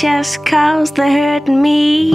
just cause they hurt me.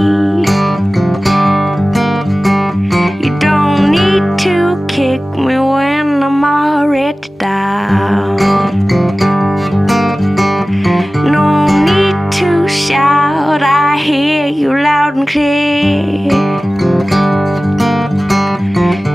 You don't need to kick me when I'm already down. No need to shout, I hear you loud and clear.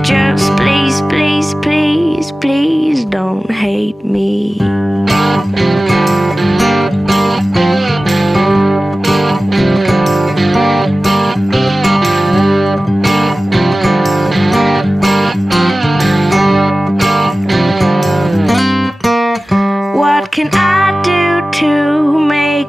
Just please, please, please, please don't hate me.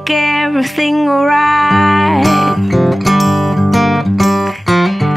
Make everything alright?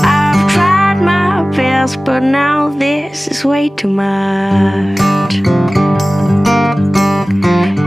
I've tried my best, but now this is way too much.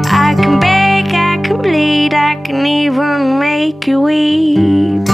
I can beg, I can bleed, I can even make you weep.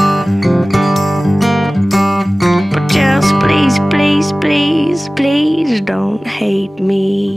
But just please, please, please, please don't hate me.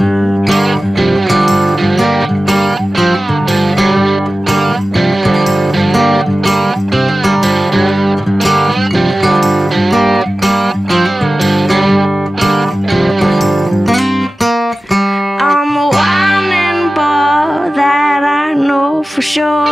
For sure.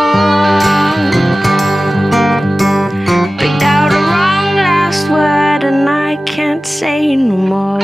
Picked out a wrong last word and I can't say no more.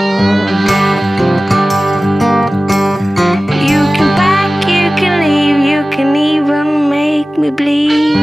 You can back, you can leave, you can even make me bleed.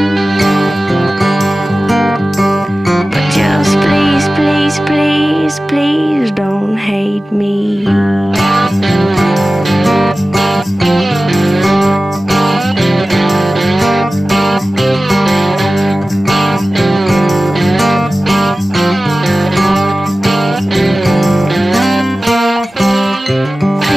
But just please, please, please, please don't hate me.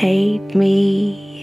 Hate me.